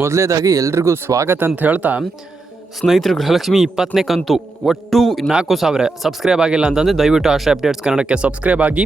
ಮೊದಲೇದಾಗಿ ಎಲ್ರಿಗೂ ಸ್ವಾಗತ ಅಂತ ಹೇಳ್ತಾ, ಸ್ನೇಹಿತರು ಗೃಹಲಕ್ಷ್ಮಿ ಇಪ್ಪತ್ತನೇ ಕಂತು, ಒಟ್ಟು ನಾಲ್ಕು ಸಾವಿರ. ಸಬ್ಸ್ಕ್ರೈಬ್ ಆಗಿಲ್ಲ ಅಂತಂದರೆ ದಯವಿಟ್ಟು ಆಶಾ ಅಪ್ಡೇಟ್ಸ್ ಕನ್ನಡಕ್ಕೆ ಸಬ್ಸ್ಕ್ರೈಬ್ ಆಗಿ.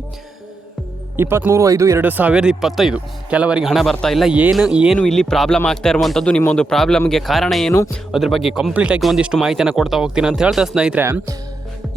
ಇಪ್ಪತ್ತ್ಮೂರು ಐದು ಎರಡು ಸಾವಿರದ ಇಪ್ಪತ್ತೈದು. ಕೆಲವರಿಗೆ ಹಣ ಬರ್ತಾ ಇಲ್ಲ. ಏನು ಏನು ಇಲ್ಲಿ ಪ್ರಾಬ್ಲಮ್ ಆಗ್ತಾ ಇರುವಂಥದ್ದು, ನಿಮ್ಮೊಂದು ಪ್ರಾಬ್ಲಮ್ಗೆ ಕಾರಣ ಏನು? ಅದ್ರ ಬಗ್ಗೆ ಕಂಪ್ಲೀಟಾಗಿ ಒಂದಿಷ್ಟು ಮಾಹಿತಿಯನ್ನು ಕೊಡ್ತಾ ಹೋಗ್ತೀನಿ ಅಂತ ಹೇಳ್ತಾ, ಸ್ನೇಹಿತರೆ.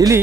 ಇಲ್ಲಿ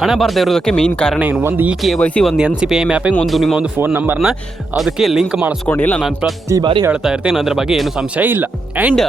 ಹಣ ಬರದೇ ಇರೋದಕ್ಕೆ ಮೇನ್ ಕಾರಣ ಏನು? ಒಂದು ಇ ಕೆ ವೈ ಸಿ ಒಂದು N C P I mapping ಒಂದು ನಿಮ್ಮ ಒಂದು ಫೋನ್ ನಂಬರ್ನ ಅದಕ್ಕೆ ಲಿಂಕ್ ಮಾಡಿಸ್ಕೊಂಡಿಲ್ಲ ನಾನು ಪ್ರತಿ ಬಾರಿ ಹೇಳ್ತಾ ಇರ್ತೇನೆ. ಅದರ ಬಗ್ಗೆ ಏನು ಸಂಶಯ ಇಲ್ಲ. ಆ್ಯಂಡ್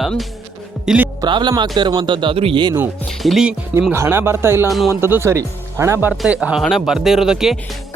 ಇಲ್ಲಿ ಪ್ರಾಬ್ಲಮ್ ಆಗ್ತಾ ಇರುವಂಥದ್ದಾದರೂ ಏನು? ಇಲ್ಲಿ ನಿಮ್ಗೆ ಹಣ ಬರ್ತಾ ಇಲ್ಲ ಅನ್ನುವಂಥದ್ದು ಸರಿ. ಹಣ ಬರ್ತಾ, ಹಣ ಬರದೇ ಇರೋದಕ್ಕೆ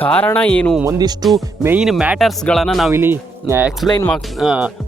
ಕಾರಣ ಏನು? ಒಂದಿಷ್ಟು ಮೇಯ್ನ್ ಮ್ಯಾಟರ್ಸ್ಗಳನ್ನು ನಾವಿಲ್ಲಿ ಎಕ್ಸ್ಪ್ಲೈನ್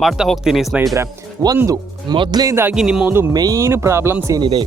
ಮಾಡ್ತಾ ಹೋಗ್ತೀನಿ ಸ್ನೇಹಿತರೆ. ಒಂದು ಮೊದಲನೇದಾಗಿ ನಿಮ್ಮ ಒಂದು ಮೇಯ್ನ್ ಪ್ರಾಬ್ಲಮ್ಸ್ ಏನಿದೆ?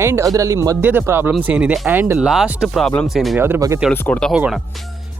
ಆ್ಯಂಡ್ ಅದರಲ್ಲಿ ಮಧ್ಯದ ಪ್ರಾಬ್ಲಮ್ಸ್ ಏನಿದೆ? ಆ್ಯಂಡ್ ಲಾಸ್ಟ್ ಪ್ರಾಬ್ಲಮ್ಸ್ ಏನಿದೆ? ಅದ್ರ ಬಗ್ಗೆ ತಿಳಿಸ್ಕೊಡ್ತಾ ಹೋಗೋಣ.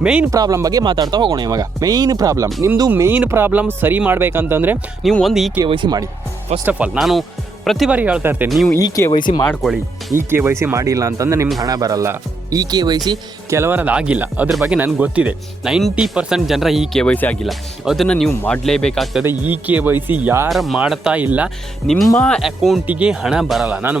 ಮೇಯ್ನ್ ಪ್ರಾಬ್ಲಮ್ ಬಗ್ಗೆ ಮಾತಾಡ್ತಾ ಹೋಗೋಣ ಇವಾಗ. ಮೇಯ್ನ್ ಪ್ರಾಬ್ಲಮ್ ನಿಮ್ಮದು ಮೇಯ್ನ್ ಪ್ರಾಬ್ಲಮ್ ಸರಿ ಮಾಡಬೇಕಂತಂದರೆ ನೀವು ಒಂದು ಇ ಕೆ ವೈ ಸಿ ಮಾಡಿ. ಫಸ್ಟ್ ಆಫ್ ಆಲ್ ನಾನು ಪ್ರತಿ ಬಾರಿ ಹೇಳ್ತಾ ಇರ್ತೇನೆ, ನೀವು ಈ ಕೆ ವೈ ಸಿ ಮಾಡ್ಕೊಳ್ಳಿ. ಈ ಕೆ ವೈ ಸಿ ಮಾಡಿಲ್ಲ ಅಂತಂದ್ರೆ ನಿಮ್ಗೆ ಹಣ ಬರಲ್ಲ. ಇ ಕೆ ವೈ ಸಿ ಕೆಲವರದ್ದು ಆಗಿಲ್ಲ ಅದ್ರ ಬಗ್ಗೆ ನನಗೆ ಗೊತ್ತಿದೆ. ನೈಂಟಿ ಪರ್ಸೆಂಟ್ ಜನರ ಇ ಕೆ ವೈ ಸಿ ಆಗಿಲ್ಲ. ಅದನ್ನು ನೀವು ಮಾಡಲೇಬೇಕಾಗ್ತದೆ. ಇ ಕೆ ವೈ ಸಿ ಯಾರು ಮಾಡ್ತಾ ಇಲ್ಲ. ನಿಮ್ಮ ಅಕೌಂಟಿಗೆ ಹಣ ಬರಲ್ಲ. ನಾನು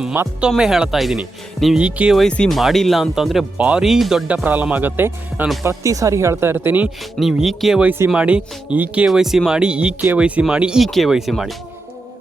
ಮತ್ತೊಮ್ಮೆ ಹೇಳ್ತಾ ಇದ್ದೀನಿ. ನೀವು ಇ ಕೆ ವೈ ಸಿ ಮಾಡಿಲ್ಲ ಅಂತಂದರೆ ಭಾರಿ ದೊಡ್ಡ ಪ್ರಾಬ್ಲಮ್ ಆಗುತ್ತೆ. ನಾನು ಪ್ರತಿ ಸಾರಿ ಹೇಳ್ತಾ ಇರ್ತೀನಿ. ನೀವು ಇ ಕೆ ವೈ ಸಿ ಮಾಡಿ, ಇ ಕೆ ವೈ ಸಿ ಮಾಡಿ, ಇ ಕೆ ವೈ ಸಿ ಮಾಡಿ, ಇ ಕೆ ವೈ ಸಿ ಮಾಡಿ.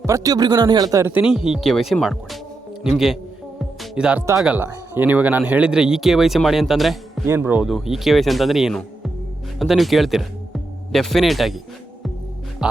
ಪ್ರತಿಯೊಬ್ಬರಿಗೂ ನಾನು ಹೇಳ್ತಾ ಇರ್ತೀನಿ, ಇ ಕೆ ವೈ ಸಿ ಮಾಡಿಕೊಡಿ. ನಿಮಗೆ ಇದು ಅರ್ಥ ಆಗಲ್ಲ. ಏನು ಇವಾಗ ನಾನು ಹೇಳಿದರೆ ಇ ಕೆ ವೈ ಸಿ ಮಾಡಿ ಅಂತಂದರೆ ಏನು ಬರೋದು ಇ ಕೆ ವೈ ಸಿ ಅಂತಂದರೆ ಏನು? ಅಂತ ನೀವು ಕೇಳ್ತೀರ. ಡೆಫಿನೇಟಾಗಿ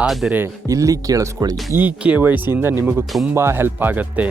ಆದರೆ ಇಲ್ಲಿ ಕೇಳಿಸ್ಕೊಳ್ಳಿ. ಇ ಕೆ ವೈ ಸಿಯಿಂದ ನಿಮಗೂ ತುಂಬ ಹೆಲ್ಪ್ ಆಗುತ್ತೆ.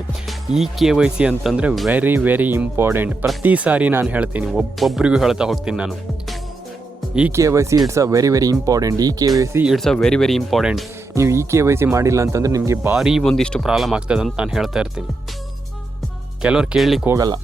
ಇ ಕೆ ವೈ ಸಿ ಅಂತಂದರೆ ವೆರಿ ವೆರಿ ಇಂಪಾರ್ಟೆಂಟ್ ಪ್ರತಿ ಸಾರಿ ನಾನು ಹೇಳ್ತೀನಿ ಒಬ್ಬೊಬ್ಬರಿಗೂ ಹೇಳ್ತಾ ಹೋಗ್ತೀನಿ ನಾನು. E K Y C it's a very very important E K Y C it's a very very important ನೀವು ಇ ಕೆ ವೈ ಸಿ ಮಾಡಿಲ್ಲ ಅಂತಂದರೆ ನಿಮಗೆ ಭಾರಿ ಒಂದಿಷ್ಟು ಪ್ರಾಬ್ಲಮ್ ಆಗ್ತದೆ ಅಂತ ನಾನು ಹೇಳ್ತಾ ಇರ್ತೀನಿ. ಕೆಲವ್ರು ಕೇಳಲಿಕ್ಕೆ ಹೋಗಲ್ಲ.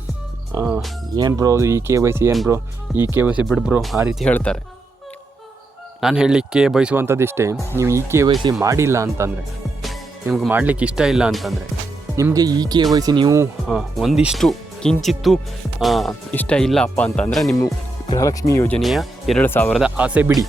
ಏನು ಬ್ರೋ ಅದು ಈ ಕೆ ವೈ ಸಿ ಏನು bro E K Y C ಬಿಡು ಬ್ರೋ ಆ ರೀತಿ ಹೇಳ್ತಾರೆ. ನಾನು ಹೇಳಲಿಕ್ಕೆ ಬಯಸುವಂಥದ್ದು ಇಷ್ಟೇ, ನೀವು ಈ ಕೆ ವೈ ಸಿ ಮಾಡಿಲ್ಲ ಅಂತಂದರೆ, ನಿಮ್ಗೆ ಮಾಡಲಿಕ್ಕೆ ಇಷ್ಟ ಇಲ್ಲ ಅಂತಂದರೆ, ನಿಮಗೆ ಈ ಕೆ ವೈ ಸಿ ನೀವು ಒಂದಿಷ್ಟು ಕಿಂಚಿತ್ತು ಇಷ್ಟ ಇಲ್ಲ ಅಪ್ಪ ಅಂತಂದರೆ ನಿಮ್ಮ ಗೃಹಲಕ್ಷ್ಮಿ ಯೋಜನೆಯ ಎರಡು ಸಾವಿರದ ಆಸೆ ಬಿಡಿ.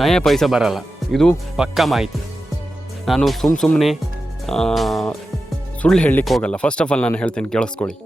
ನಯ ಪೈಸೆ ಬರಲ್ಲ, ಇದು ಪಕ್ಕ ಮಾಹಿತಿ. ನಾನು ಸುಮ್ಮ ಸುಮ್ಮನೆ ಸುಳ್ಳು ಹೇಳಲಿಕ್ಕೆ ಹೋಗಲ್ಲ. ಫಸ್ಟ್ ಆಫ್ ಆಲ್ ನಾನು ಹೇಳ್ತೇನೆ, ಕೇಳಿಸ್ಕೊಳ್ಳಿ.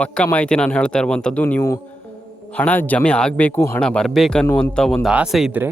ಪಕ್ಕ ಮಾಹಿತಿ ನಾನು ಹೇಳ್ತಾ ಇರುವಂಥದ್ದು, ನೀವು ಹಣ ಜಮೆ ಆಗಬೇಕು, ಹಣ ಬರಬೇಕನ್ನುವಂಥ ಒಂದು ಆಸೆ ಇದ್ದರೆ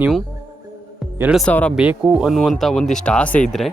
ನೀವು ಎರಡು ಸಾವಿರ ಬೇಕು ಅನ್ನುವಂಥ ಒಂದಿಷ್ಟು ಆಸೆ ಇದ್ದರೆ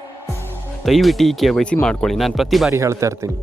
ದಯವಿಟ್ಟು ಈ ಕೆ ವೈ ಸಿ ಮಾಡ್ಕೊಳ್ಳಿ. ನಾನು ಪ್ರತಿ ಬಾರಿ ಹೇಳ್ತಾ ಇರ್ತೀನಿ.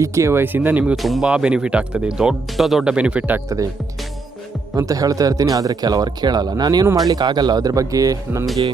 ಈ ಕೆ ವೈ ಸಿಯಿಂದ ನಿಮಗೆ ತುಂಬ ಬೆನಿಫಿಟ್ ಆಗ್ತದೆ, ದೊಡ್ಡ ದೊಡ್ಡ ಬೆನಿಫಿಟ್ ಆಗ್ತದೆ ಅಂತ ಹೇಳ್ತಾ ಇರ್ತೀನಿ, ಆದರೆ ಕೆಲವರು ಕೇಳಲ್ಲ. ನಾನೇನು ಮಾಡ್ಲಿಕ್ಕೆ ಆಗಲ್ಲ, ಅದ್ರ ಬಗ್ಗೆ ನನಗೆ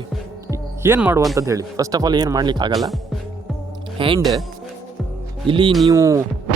ಏನು ಮಾಡುವಂಥದ್ದು ಹೇಳಿ. ಫಸ್ಟ್ ಆಫ್ ಆಲ್ ಏನು ಮಾಡ್ಲಿಕ್ಕೆ ಆಗಲ್ಲ? ಆ್ಯಂಡ್ ಇಲ್ಲಿ ನೀವು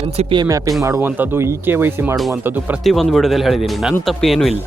N C P A mapping ಮಾಡುವಂಥದ್ದು, ಇ ಕೆ ವೈ ಸಿ ಮಾಡುವಂಥದ್ದು ಪ್ರತಿಯೊಂದು ವಿಡಿಯೋದಲ್ಲಿ ಹೇಳಿದ್ದೀನಿ. ನನ್ನ ತಪ್ಪು ಏನೂ ಇಲ್ಲ.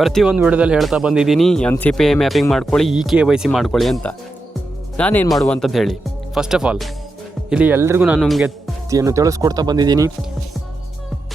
ಪ್ರತಿಯೊಂದು ವಿಡಿಯೋದಲ್ಲಿ ಹೇಳ್ತಾ ಬಂದಿದ್ದೀನಿ, N C P A mapping ಮಾಡ್ಕೊಳ್ಳಿ, ಇ ಕೆ ವೈ ಸಿ ಮಾಡ್ಕೊಳ್ಳಿ ಅಂತ. ನಾನೇನು ಮಾಡುವಂಥದ್ದು ಹೇಳಿ. ಫಸ್ಟ್ ಆಫ್ ಆಲ್ ಇಲ್ಲಿ ಎಲ್ರಿಗೂ ನಾನು ನಿಮಗೆ ಏನು ತಿಳಿಸ್ಕೊಡ್ತಾ ಬಂದಿದ್ದೀನಿ.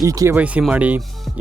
ಇ ಕೆ ವೈ ಸಿ ಮಾಡಿ,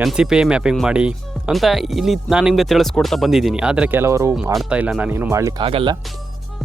N C P A mapping ಮಾಡಿ ಅಂತ ಇಲ್ಲಿ ನಾನು ನಿಮಗೆ ತಿಳಿಸ್ಕೊಡ್ತಾ ಬಂದಿದ್ದೀನಿ. ಆದರೆ ಕೆಲವರು ಮಾಡ್ತಾ ಇಲ್ಲ, ನಾನೇನು ಮಾಡಲಿಕ್ಕಾಗಲ್ಲ.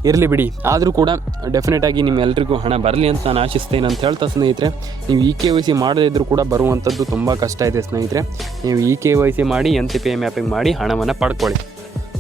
ಇರಲಿ ಬಿಡಿ. ಆದರೂ ಕೂಡ ಡೆಫಿನೆಟಾಗಿ ನಿಮ್ಮೆಲ್ಲರಿಗೂ ಹಣ ಬರಲಿ ಅಂತ ನಾನು ಆಶಿಸ್ತೇನೆ ಅಂತ ಹೇಳ್ತಾ ಸ್ನೇಹಿತರೆ, ನೀವು ಇ ಕೆ ವೈ ಸಿ ಮಾಡದೇ ಇದ್ದರೂ ಕೂಡ ಬರುವಂಥದ್ದು ತುಂಬ ಕಷ್ಟ ಇದೆ ಸ್ನೇಹಿತರೆ. ನೀವು ಇ ಕೆ ವೈ ಸಿ ಮಾಡಿ N C P I mapping ಮಾಡಿ ಹಣವನ್ನು ಪಡ್ಕೊಳ್ಳಿ.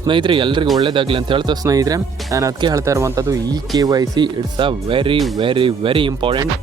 ಸ್ನೇಹಿತರೆ ಎಲ್ಲರಿಗೂ ಒಳ್ಳೇದಾಗಲಿ ಅಂತ ಹೇಳ್ತಾ ಸ್ನೇಹಿತರೆ, ನಾನು ಅದಕ್ಕೆ ಹೇಳ್ತಾ ಇರುವಂಥದ್ದು E K Y C it's a very very very important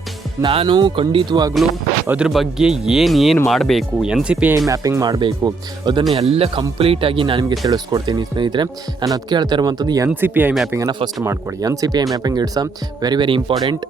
ನಾನು ಖಂಡಿತವಾಗ್ಲೂ ಅದ್ರ ಬಗ್ಗೆ ಏನು ಏನು ಮಾಡಬೇಕು N C P I mapping ಮಾಡಬೇಕು, ಅದನ್ನು ಎಲ್ಲ ಕಂಪ್ಲೀಟಾಗಿ ನಾನು ನಿಮಗೆ ತಿಳಿಸ್ಕೊಡ್ತೀನಿ ಸ್ನೇಹಿತರೆ. ನಾನು ಅದಕ್ಕೆ ಹೇಳ್ತಾ ಇರುವಂಥದ್ದು ಎನ್ ಸಿ ಪಿ ಐ ಮ್ಯಾಪಿಂಗನ್ನು ಫಸ್ಟ್ ಮಾಡ್ಕೊಳ್ಳಿ. N C P I mapping it's a very very important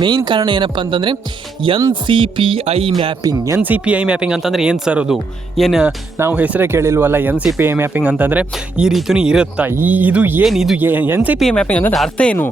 main ಕಾರಣ ಏನಪ್ಪ ಅಂತಂದರೆ N C P I mapping N C P I mapping ಅಂತಂದರೆ ಏನು ಸರ್ ಅದು? ಏನು, ನಾವು ಹೆಸರೇ ಕೇಳಿಲ್ವಲ್ಲ N C P I mapping ಅಂತಂದರೆ, ಈ ರೀತಿಯೂ ಇರುತ್ತಾ? ಈ, ಇದು ಏನು, ಇದು N C P I mapping ಅಂತಂದ್ರೆ ಅರ್ಥ ಏನು?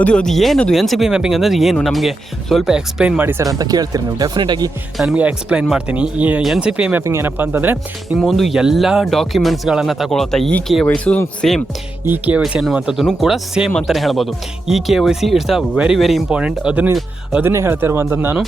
ಅದು ಅದು ಏನದು? ಎನ್ ಸಿ ಪಿ ಮ್ಯಾಪಿಂಗ್ ಅಂದರೆ ಏನು? ನಮಗೆ ಸ್ವಲ್ಪ ಎಕ್ಸ್ಪ್ಲೈನ್ ಮಾಡಿ ಸರ್ ಅಂತ ಕೇಳ್ತೀರಿ ನೀವು. ಡೆಫಿನೆಟಾಗಿ ನಾನು ನಿಮಗೆ ಎಕ್ಸ್ಪ್ಲೈನ್ ಮಾಡ್ತೀನಿ. ಈ ಎನ್ ಸಿ ಪಿ ಮ್ಯಾಪಿಂಗ್ ಏನಪ್ಪ ಅಂತಂದರೆ ನಿಮ್ಮ ಒಂದು ಎಲ್ಲ ಡಾಕ್ಯುಮೆಂಟ್ಸ್ಗಳನ್ನು ತಗೊಳುತ್ತಾ E K Y C same E K Y C ಅನ್ನುವಂಥದ್ದು ಕೂಡ ಸೇಮ್ ಅಂತಲೇ ಹೇಳ್ಬೋದು. E K Y C it's a very very important ಅದನ್ನೇ ಅದನ್ನೇ ಹೇಳ್ತಿರುವಂಥದ್ದು ನಾನು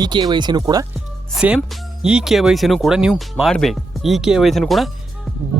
ಇ ಕೆ ವೈ ಸಿನೂ ಕೂಡ ಸೇಮ್ ಇ ಕೆ ವೈ ಸಿನೂ ಕೂಡ ನೀವು ಮಾಡಬೇಕು. ಇ ಕೆ ವೈ ಸಿನೂ ಕೂಡ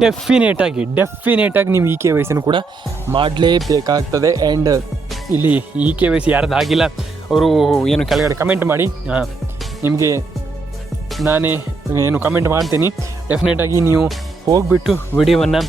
ಡೆಫಿನೇಟಾಗಿ ಡೆಫಿನೇಟಾಗಿ ನೀವು ಇ ಕೆ ವೈ ಕೂಡ ಮಾಡಲೇಬೇಕಾಗ್ತದೆ. ಆ್ಯಂಡ್ ಇಲ್ಲಿ ಇ ಕೆ ವೈ ಸಿ ಯಾರ್ದು ಆಗಿಲ್ಲ, ಅವರು ಏನು ಕೆಳಗಡೆ ಕಮೆಂಟ್ ಮಾಡಿ. ನಿಮಗೆ ನಾನೇ ಏನು ಕಮೆಂಟ್ ಮಾಡ್ತೀನಿ. ಡೆಫಿನೆಟಾಗಿ ನೀವು ಹೋಗಿಬಿಟ್ಟು ವಿಡಿಯೋವನ್ನು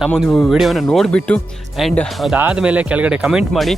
ನಮ್ಮೊಂದು ವಿಡಿಯೋವನ್ನು ನೋಡಿಬಿಟ್ಟು ಆ್ಯಂಡ್ ಅದಾದಮೇಲೆ ಕೆಳಗಡೆ ಕಮೆಂಟ್ ಮಾಡಿ.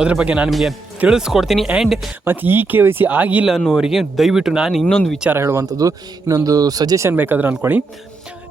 ಅದ್ರ ಬಗ್ಗೆ ನಾನು ನಿಮಗೆ ತಿಳಿಸ್ಕೊಡ್ತೀನಿ. ಆ್ಯಂಡ್ ಮತ್ತು ಈ ಕೆ ವೈ ಸಿ ಆಗಿಲ್ಲ ಅನ್ನೋರಿಗೆ ದಯವಿಟ್ಟು ನಾನು ಇನ್ನೊಂದು ವಿಚಾರ ಹೇಳುವಂಥದ್ದು, ಇನ್ನೊಂದು ಸಜೆಷನ್ ಬೇಕಾದ್ರೆ ಅಂದ್ಕೊಳ್ಳಿ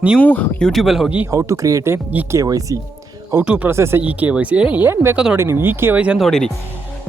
ನೀವು ಯೂಟ್ಯೂಬಲ್ಲಿ ಹೋಗಿ how to create a E K Y C how to process E K Y C ಏನು ಬೇಕಾದ್ರೂ ಹೊಡಿ ನೀವು. ಇ ಕೆ ವೈ ಸಿ ಅಂತ ಹೊಡಿರಿ.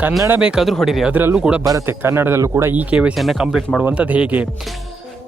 ಕನ್ನಡ ಬೇಕಾದರೂ ಹೊಡಿರಿ. ಅದರಲ್ಲೂ ಕೂಡ ಬರುತ್ತೆ. ಕನ್ನಡದಲ್ಲೂ ಕೂಡ ಇ ಕೆ ವೈ ಸಿಯನ್ನು ಕಂಪ್ಲೀಟ್ ಮಾಡುವಂಥದ್ದು ಹೇಗೆ?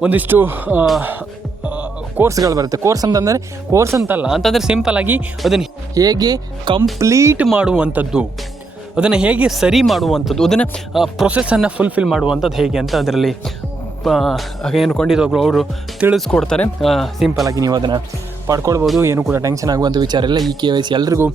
ಒಂದಿಷ್ಟು ಕೋರ್ಸ್ಗಳು ಬರುತ್ತೆ. ಕೋರ್ಸ್ ಅಂತಂದರೆ ಕೋರ್ಸ್ ಅಂತಲ್ಲ, ಅಂತಂದರೆ ಸಿಂಪಲ್ಲಾಗಿ ಅದನ್ನು ಹೇಗೆ ಕಂಪ್ಲೀಟ್ ಮಾಡುವಂಥದ್ದು. ಅದನ್ನು ಹೇಗೆ ಸರಿ ಮಾಡುವಂಥದ್ದು. ಅದನ್ನು ಪ್ರೊಸೆಸನ್ನು ಫುಲ್ಫಿಲ್ ಮಾಡುವಂಥದ್ದು ಹೇಗೆ ಅಂತ ಅದರಲ್ಲಿ ಏನು ಕೊಂಡಿದ್ದಾಗಲೂ ಅವರು ತಿಳಿಸ್ಕೊಡ್ತಾರೆ. ಸಿಂಪಲ್ಲಾಗಿ ನೀವು ಅದನ್ನು ಪಡ್ಕೊಳ್ಬೋದು. ಏನು ಕೂಡ ಟೆನ್ಷನ್ ಆಗುವಂಥ ವಿಚಾರ ಇಲ್ಲ. ಈ ಕೆ ವೈ ಸಿ ಎಲ್ರಿಗೂ,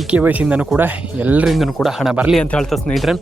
ಈ ಕೆ ವೈ ಕೂಡ ಎಲ್ಲರಿಂದನೂ ಕೂಡ ಹಣ ಬರಲಿ ಅಂತ ಹೇಳ್ತಾ ಸ್ನೇಹಿತರೆ.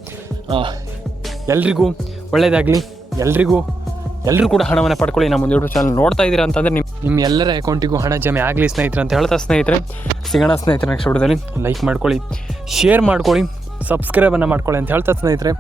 ಎಲ್ರಿಗೂ ಒಳ್ಳೆಯದಾಗಲಿ ಎಲ್ರಿಗೂ ಎಲ್ಲರೂ ಕೂಡ ಹಣವನ್ನು ಪಡ್ಕೊಳ್ಳಿ. ನಮ್ಮ ಒಂದು ಯೂಟ್ಯೂಬ್ ಚಾನಲ್ ನೋಡ್ತಾ ಇದ್ದೀರಾ ಅಂತಂದರೆ ನಿಮ್ಮ ನಿಮ್ಮ ಎಲ್ಲರ ಅಕೌಂಟಿಗೂ ಹಣ ಜಮೆ ಆಗಲಿ ಸ್ನೇಹಿತರೆ ಅಂತ ಹೇಳ್ತಾ ಸ್ನೇಹಿತರೆ. ಸಿಗೋಣ ಸ್ನೇಹಿತರೆ ನೆಕ್ಸ್ಟ್ ವಿಡಿಯೋದಲ್ಲಿ. ಲೈಕ್ ಮಾಡ್ಕೊಳ್ಳಿ. ಶೇರ್ ಮಾಡ್ಕೊಳ್ಳಿ. ಸಬ್ಸ್ಕ್ರೈಬನ್ನು ಮಾಡ್ಕೊಳ್ಳಿ ಅಂತ ಹೇಳ್ತಾ ಸ್ನೇಹಿತರೆ.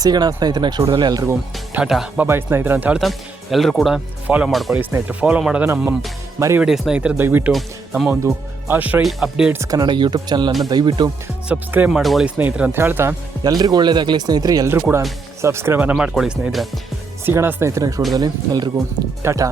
ಸಿಗೋಣ ಸ್ನೇಹಿತರೆ ನೆಕ್ಸ್ಟ್ ವಿಡಿಯೋದಲ್ಲಿ ಎಲ್ರಿಗೂ. ಟಾಟಾ ಬಾಯ್ ಸ್ನೇಹಿತರೆ ಅಂತ ಹೇಳ್ತಾ. ಎಲ್ಲರೂ ಕೂಡ ಫಾಲೋ ಮಾಡ್ಕೊಳ್ಳಿ ಸ್ನೇಹಿತರು. ಫಾಲೋ ಮಾಡೋದು ನಮ್ಮ ಮರಿಬೇಡಿ ಸ್ನೇಹಿತರೆ. ದಯವಿಟ್ಟು ನಮ್ಮ ಒಂದು ಆಶ್ರಯ್ ಅಪ್ಡೇಟ್ಸ್ ಕನ್ನಡ ಯೂಟ್ಯೂಬ್ ಚಾನಲನ್ನು ದಯವಿಟ್ಟು ಸಬ್ಸ್ಕ್ರೈಬ್ ಮಾಡ್ಕೊಳ್ಳಿ ಸ್ನೇಹಿತರೆ ಅಂತ ಹೇಳ್ತಾ. ಎಲ್ರಿಗೂ ಒಳ್ಳೆಯದಾಗಲಿ ಸ್ನೇಹಿತರೆ. ಎಲ್ಲರೂ ಕೂಡ ಸಬ್ಸ್ಕ್ರೈಬನ್ನು ಮಾಡ್ಕೊಳ್ಳಿ ಸ್ನೇಹಿತರೆ. ಸಿಗೋಣ ಸ್ನೇಹಿತರ ನೆಕ್ಸ್ಟ್ ವಿಡಿಯೋದಲ್ಲಿ ಎಲ್ರಿಗೂ ಟಾಟಾ.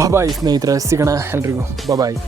ಬಬಾಯ್ ಸ್ನೇಹಿತರೆ. ಸಿಗೋಣ ಎಲ್ರಿಗೂ. ಬಬಾಯ್